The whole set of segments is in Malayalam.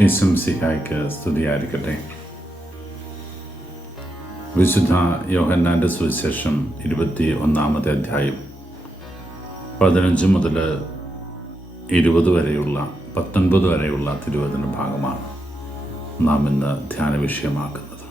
യേശും സിഹായ്ക്ക് സ്തുതിയായിരിക്കട്ടെ. വിശുദ്ധ യോഹന്നാന്റെ സുവിശേഷം ഇരുപത്തി ഒന്നാമത്തെ അധ്യായം പതിനഞ്ച് മുതൽ ഇരുപത് വരെയുള്ള പത്തൊൻപത് വരെയുള്ള തിരുവചന ഭാഗമാണ് നാം ഇന്ന് ധ്യാന വിഷയമാക്കുന്നത്.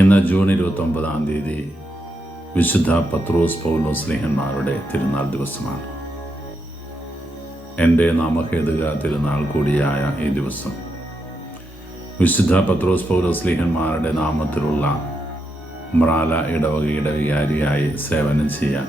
ഇന്ന് ജൂൺ ഇരുപത്തൊമ്പതാം തീയതി വിശുദ്ധ പത്രോസ് പൗലോസ് ലേഹന്മാരുടെ തിരുനാൾ ദിവസമാണ്. എന്റെ നാമഹേതുക തിരുനാൾ കൂടിയായ ഈ ദിവസം. വിശുദ്ധ പത്രോസ് പൗലോസ് ലേഹന്മാരുടെ നാമത്തിലുള്ള മ്രാല ഇടവകയുടെ വികാരിയായി സേവനം ചെയ്യാൻ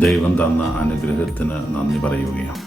ദൈവം തന്ന അനുഗ്രഹത്തിന് നന്ദി പറയുകയാണ്.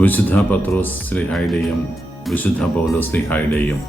വിശുദ്ധ പത്രോസ് ശ്രീഹായുടെയും വിശുദ്ധ പൗലോസ് ശ്രീഹായുടെയും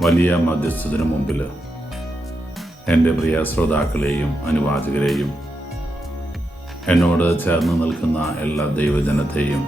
വലിയ മധ്യസ്ഥത്തിന് മുമ്പിൽ എന്റെ പ്രിയ ശ്രോതാക്കളെയും അനുവാചകരെയും എന്നോട് ചേർന്ന് നിൽക്കുന്ന എല്ലാ ദൈവജനത്തെയും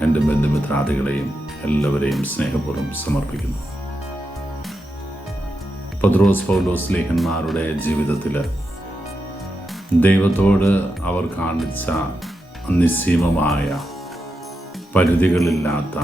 എന്റെ ബന്ധുമിത്രാദികളെയും എല്ലാവരെയും സ്നേഹപൂർവം സമർപ്പിക്കുന്നു. പത്രോസ് പൗലോസ് ലേഖന്മാരുടെ ജീവിതത്തിൽ ദൈവത്തോട് അവർ കാണിച്ച നിസ്സീമമായ പരിധികളില്ലാത്ത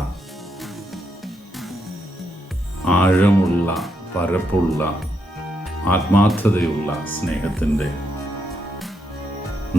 ആഴമുള്ള പരപ്പുള്ള ആത്മാർത്ഥതയുള്ള സ്നേഹത്തിന്റെ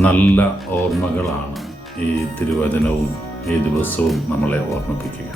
നല്ല ഓർമ്മകളാണ് ഈ തിരുവചനവും ഈ ദിവസവും നമ്മളെ ഓർമ്മിപ്പിക്കുക.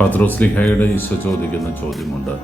പത്രോസ്ലിഹയുടെ ഈശോ ചോദിക്കുന്ന ചോദ്യമുണ്ട്.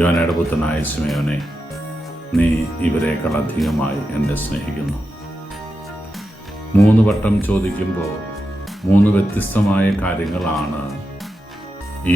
യോനയുടെ പുത്രനായ സ്മയോനെ നീ ഇവരെക്കാൾ അധികമായി എന്നെ സ്നേഹിക്കുന്നു. മൂന്ന് വട്ടം ചോദിക്കുമ്പോൾ മൂന്ന് വ്യത്യസ്തമായ കാര്യങ്ങളാണ്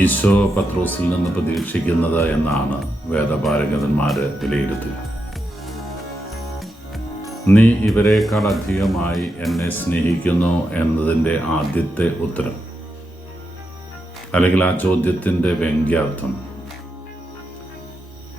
ഈശോ പത്രോസിൽ നിന്ന് പ്രതീക്ഷിക്കുന്നത് എന്നാണ് വേദപാരകന്മാർ വിലയിരുത്തുക. നീ ഇവരെക്കാൾ അധികമായി എന്നെ സ്നേഹിക്കുന്നു എന്നതിന്റെ ആദ്യത്തെ ഉത്തരം. അല്ലെങ്കിൽ ആ ചോദ്യത്തിന്റെ വ്യംഗ്യാർത്ഥം.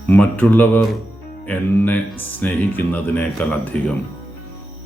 മറ്റുള്ളവർ എന്നെ സ്നേഹിക്കുന്നതിനേക്കാൾ അധികം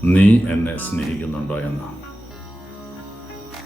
നീ എന്നെ സ്നേഹിക്കുന്നുണ്ടോ എന്നാണ്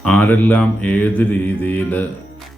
ആരെല്ലാം ഏത് രീതിയിൽ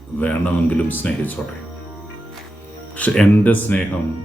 വേണമെങ്കിലും സ്നേഹിച്ചോട്ടെ. പക്ഷെ എന്റെ സ്നേഹം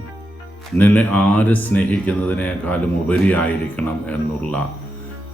നിന്നെ ആര് സ്നേഹിക്കുന്നതിനേക്കാളും ഉപരിയായിരിക്കണം എന്നുള്ള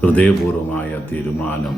ഹൃദയപൂർവമായ തീരുമാനം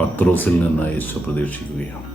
പത്രോസിൽ നിന്ന് യേശു പ്രതീക്ഷിക്കുകയാണ്.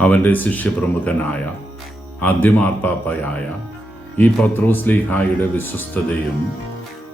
അവന്റെ ശിഷ്യപ്രമുഖനായ ആദ്യമാർപ്പാപ്പയായ ഈ പത്രോസ് ലീഹായുടെ വിശ്വസ്തതയും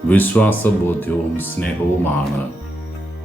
വിശ്വാസബോധ്യവും സ്നേഹവുമാണ്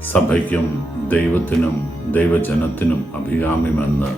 സഭയ്ക്കും ദൈവത്തിനും ദൈവജനത്തിനും അഭികാമ്യമെന്ന്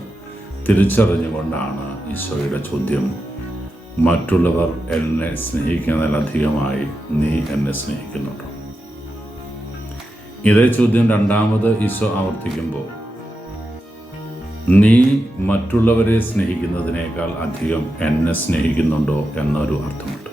തിരിച്ചറിഞ്ഞുകൊണ്ടാണ് ഈശോയുടെ ചോദ്യം. മറ്റുള്ളവർ എന്നെ സ്നേഹിക്കുന്നതിലധികമായി നീ എന്നെ സ്നേഹിക്കുന്നുണ്ടോ? ഇതേ ചോദ്യം രണ്ടാമത് ഈശോ ആവർത്തിക്കുമ്പോൾ നീ മറ്റുള്ളവരെ സ്നേഹിക്കുന്നതിനേക്കാൾ അധികം എന്നെ സ്നേഹിക്കുന്നുണ്ടോ? എന്നൊരു അർത്ഥമുണ്ട്.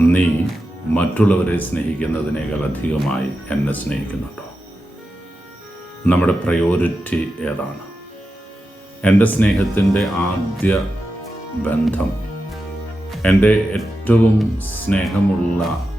നീ മറ്റുള്ളവരെ സ്നേഹിക്കുന്നതിനേക്കാൾ അധികമായി എന്നെ സ്നേഹിക്കുന്നുണ്ടോ? നമ്മുടെ പ്രയോറിറ്റി ഏതാണ്? എന്റെ സ്നേഹത്തിന്റെ ആദ്യ ബന്ധം. എന്റെ ഏറ്റവും സ്നേഹമുള്ള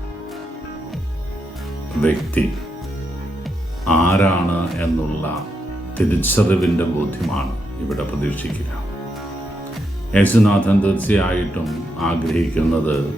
വ്യക്തി ആരാണ് എന്നുള്ള തിരിച്ചറിവിന്റെ ബോധ്യമാണ് ഇവിടെ പ്രതീക്ഷിക്കുക. യേശുനാഥൻ തീർച്ചയായിട്ടും ആഗ്രഹിക്കുന്നത്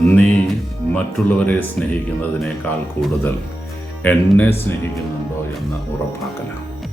നീ മറ്റുള്ളവരെ സ്നേഹിക്കുന്നതിനേക്കാൾ കൂടുതൽ എന്നെ സ്നേഹിക്കുന്നുണ്ടോ എന്ന് ഉറപ്പാക്കലാണ്.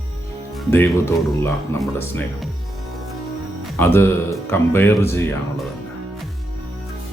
ദൈവത്തോടുള്ള നമ്മുടെ സ്നേഹം. അത് കമ്പയർ ചെയ്യാനുള്ളതല്ല.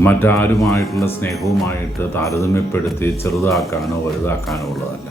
മറ്റാരുമായിട്ടുള്ള സ്നേഹവുമായിട്ട് താരതമ്യപ്പെടുത്തി ചെറുതാക്കാനോ വലുതാക്കാനോ ഉള്ളതല്ല.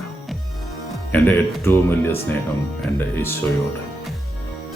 എന്റെ ഏറ്റവും വലിയ സ്നേഹം എന്റെ ഈശോയോട്.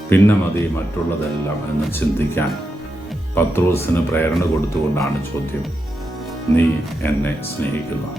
പിന്നെ മതി മറ്റുള്ളതെല്ലാം എന്ന് ചിന്തിക്കാൻ പത്രോസിന് പ്രേരണ കൊടുത്തുകൊണ്ടാണ് ചോദ്യം നീ എന്നെ സ്നേഹിക്കുന്നു?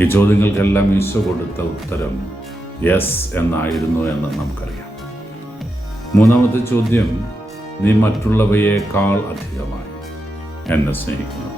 ഈ ചോദ്യങ്ങൾക്കെല്ലാം ഈശോ കൊടുത്ത ഉത്തരം യെസ് എന്നായിരുന്നു എന്ന് നമുക്കറിയാം. മൂന്നാമത്തെ ചോദ്യം നീ മറ്റുള്ളവയേക്കാൾ അധികമായി എന്നെ സ്നേഹിക്കുന്നു.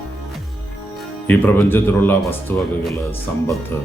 ഈ പ്രപഞ്ചത്തിലുള്ള വസ്തുവകകൾ സമ്പത്ത്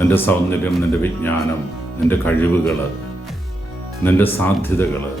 നിന്റെ സൗന്ദര്യം നിന്റെ വിജ്ഞാനം നിന്റെ കഴിവുകൾ നിന്റെ സാധ്യതകൾ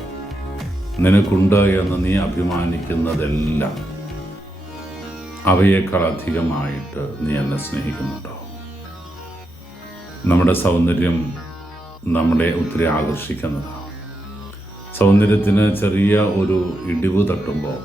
നിനക്കുണ്ട് എന്ന് നീ അഭിമാനിക്കുന്നതെല്ലാം അവയേക്കാൾ അധികമായിട്ട് നീ എന്നെ സ്നേഹിക്കുന്നുണ്ടോ? നമ്മുടെ സൗന്ദര്യം നമ്മളെ ഒത്തിരി ആകർഷിക്കുന്നതാണ്. സൗന്ദര്യത്തിന് ചെറിയ ഒരു ഇടിവ് തട്ടുമ്പോൾ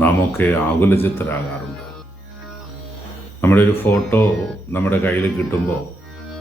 നാമൊക്കെ ആകുലചിത്തരാകാറുണ്ട്. നമ്മുടെ ഒരു ഫോട്ടോ നമ്മുടെ കയ്യിൽ കിട്ടുമ്പോൾ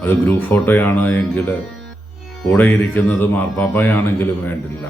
അത് ഗ്രൂപ്പ് ഫോട്ടോയാണ് എങ്കിൽ കൂടെ ഇരിക്കുന്നത് മാർപ്പാപ്പയാണെങ്കിലും വേണ്ടില്ല.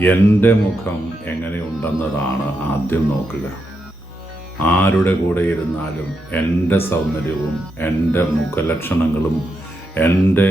എന്റെ മുഖം എങ്ങനെയുണ്ടെന്നതാണ് ആദ്യം നോക്കുക. ആരുടെ കൂടെ ഇരുന്നാലും എന്റെ സൗന്ദര്യവും എന്റെ മുഖലക്ഷണങ്ങളും എന്റെ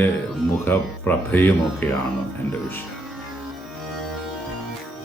മുഖപ്രഭയുമൊക്കെയാണ് എന്റെ വിഷയം.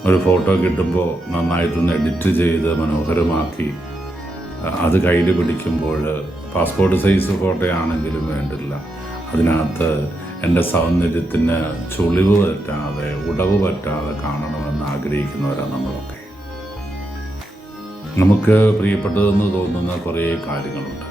ഒരു ഫോട്ടോ കിട്ടുമ്പോൾ നന്നായിട്ടൊന്ന് എഡിറ്റ് ചെയ്ത് മനോഹരമാക്കി അത് കയ്യിൽ പിടിക്കുമ്പോൾ പാസ്പോർട്ട് സൈസ് ഫോട്ടോയാണെങ്കിലും വേണ്ടില്ല. അതിനകത്ത് എന്റെ സൗന്ദര്യത്തിന് ചുളിവ് പറ്റാതെ ഉടവ് പറ്റാതെ കാണണമെന്ന് ആഗ്രഹിക്കുന്നവരാണ് നമ്മളൊക്കെ. നമുക്ക് പ്രിയപ്പെട്ടതെന്ന് തോന്നുന്ന കുറേ കാര്യങ്ങളുണ്ട്.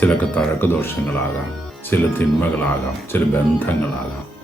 ചിലക്ക് തഴക്ക് ദോഷങ്ങളാകാം ചില തിന്മകളാകാം ചില ബന്ധങ്ങളാകാം.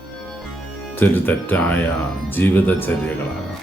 ചില തെറ്റായ ജീവിതചര്യകളാകാം.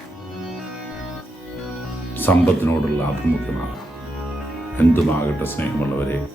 സമ്പത്തിനോടുള്ള ആഭിമുഖ്യമാകാം. എന്തുമാകട്ടെ സ്നേഹമുള്ളവരെ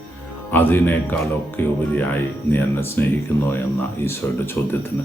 അതിനേക്കാളൊക്കെ ഉപരിയായി നീ എന്നെ സ്നേഹിക്കുന്നു എന്ന ഈശോയുടെ ചോദ്യത്തിന്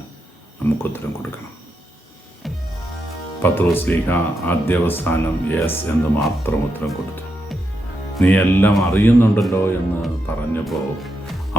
നമുക്ക് ഉത്തരം കൊടുക്കണം. പത്രോസ് ലീഹ ആദ്യവസാനം യെസ് എന്ന് മാത്രം ഉത്തരം കൊടുത്തു. നീ എല്ലാം അറിയുന്നുണ്ടല്ലോ എന്ന് പറഞ്ഞപ്പോൾ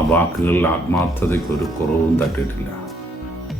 ആ വാക്കുകളിൽ ആത്മാർത്ഥതയ്ക്ക് ഒരു കുറവും തട്ടിയിട്ടില്ല.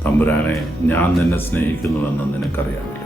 തമ്പുരാനെ ഞാൻ നിന്നെ സ്നേഹിക്കുന്നുവെന്ന് നിനക്കറിയാമല്ലോ.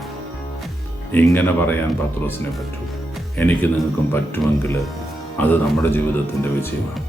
ഇങ്ങനെ പറയാൻ പത്രോസിനെ പറ്റൂ. എനിക്ക് നിങ്ങൾക്കും പറ്റുമെങ്കിൽ അത് നമ്മുടെ ജീവിതത്തിന്റെ വിജയമാണ്.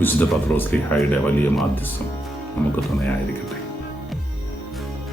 വിശുദ്ധ പത്രോസ് ലിഹായുടെ വലിയ മാധ്യസ്ഥം നമുക്ക് തുണയായിരിക്കട്ടെ.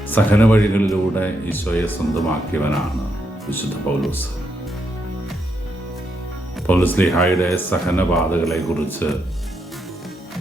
സഹന വഴികളിലൂടെ ഈശോയെ സ്വന്തമാക്കിയവനാണ് വിശുദ്ധ പൗലോസ്. പൗലോസ് ലിഹായുടെ സഹനബാധകളെ കുറിച്ച്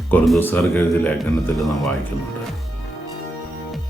കൊറുദൂസുകാർക്ക് എഴുതിയ ലേഖനത്തിൽ നാം വായിക്കുന്നുണ്ട്.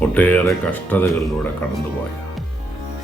ഒട്ടേറെ കഷ്ടതകളിലൂടെ കടന്നുപോയ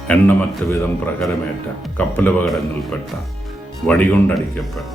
എണ്ണമറ്റ വിധം പ്രകരമേറ്റ കപ്പലപകടങ്ങളിൽപ്പെട്ട വടികൊണ്ടടിക്കപ്പെട്ട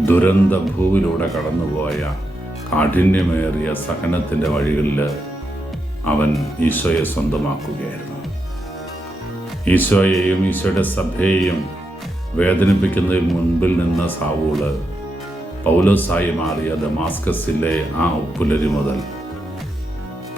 ദുരന്ത ഭൂവിലൂടെ കടന്നുപോയ കാഠിന്യമേറിയ സഹനത്തിന്റെ വഴികളിൽ അവൻ ഈശോയെ സ്വന്തമാക്കുകയായിരുന്നു. ഈശോയെയും ഈശോയുടെ സഭയെയും വേദനിപ്പിക്കുന്നതിന് മുൻപിൽ നിന്ന സാവൂൾ പൗലോസായി മാറിയ ദമാസ്കസിലെ ആ ഉപ്പുലരി മുതൽ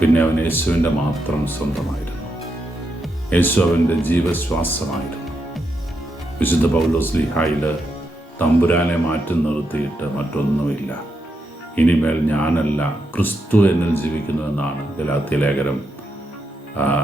പിന്നെ അവൻ യേശുവിന്റെ മാത്രം സ്വന്തമായിരുന്നു. യേശു അവന്റെ ജീവശ്വാസമായിരുന്നു. വിശുദ്ധ പൗലോസ് ലിഹായിൽ തമ്പുരാനെ മാറ്റി നിർത്തിയിട്ട് മറ്റൊന്നുമില്ല. ഇനിമേൽ ഞാനല്ല ക്രിസ്തു എന്നിൽ ജീവിക്കുന്നു എന്നാണ് ഗലാത്തി ലേഖനം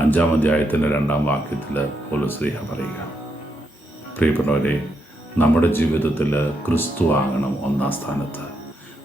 അഞ്ചാം അധ്യായത്തിന്റെ രണ്ടാം വാക്യത്തിൽ പൗലോസ് ലിഹ പറയുക. പ്രിയപ്പെട്ടവരെ നമ്മുടെ ജീവിതത്തിൽ ക്രിസ്തു ആകണം ഒന്നാം സ്ഥാനത്ത്.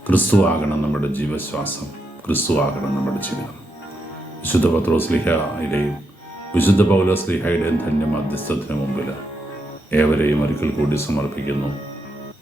ക്രിസ്തു ആകണം നമ്മുടെ ജീവശ്വാസം. ക്രിസ്തു ആകണം നമ്മുടെ ജീവിതം. വിശുദ്ധ പത്രോസ്ലിഹയുടെയും വിശുദ്ധ പൗലോസ്ലിഹയുടെയും ധന്യ മധ്യസ്ഥത്തിന് മുമ്പിൽ ഏവരെയും ഒരിക്കൽ കൂടി സമർപ്പിക്കുന്നു.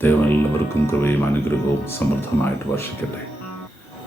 ദൈവം എല്ലാവർക്കും കൃപയും അനുഗ്രഹവും സമൃദ്ധമായിട്ട് വർഷിക്കട്ടെ.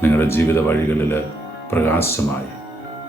നിങ്ങളുടെ ജീവിത വഴികളിൽ പ്രകാശമായി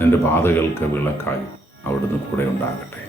നിന്റെ പാതകൾക്ക് വിളക്കായി അവിടുന്ന് കൂടെ ഉണ്ടാകട്ടെ.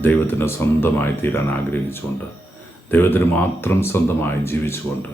ദൈവത്തിന് സ്വന്തമായി തീരാൻ ആഗ്രഹിച്ചുകൊണ്ട് ദൈവത്തിന് മാത്രം സ്വന്തമായി ജീവിച്ചുകൊണ്ട്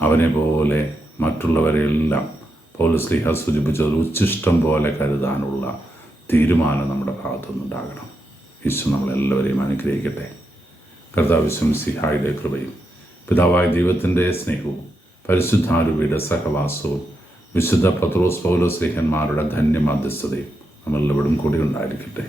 അവനെ പോലെ മറ്റുള്ളവരെല്ലാം പൗലസ്ലിഹ സൂചിപ്പിച്ചത് ഉച്ചിഷ്ടം പോലെ കരുതാനുള്ള തീരുമാനം നമ്മുടെ ഭാഗത്തുനിന്നുണ്ടാകണം. ഈശോ നമ്മളെല്ലാവരെയും അനുഗ്രഹിക്കട്ടെ. കർത്താവിശ്വം സിഹായുടെ കൃപയും പിതാവായ ദൈവത്തിന്റെ സ്നേഹവും പരിശുദ്ധാരൂപിയുടെ സഹവാസവും വിശുദ്ധ പത്രോസ് പൗലോസ്ലിഹന്മാരുടെ ധന്യമധ്യസ്ഥതയും നമ്മളെല്ലാവരും കൂടി ഉണ്ടായിരിക്കട്ടെ.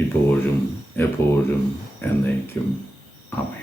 ഇപ്പോഴും എപ്പോഴും എന്നേക്കും. ആമേ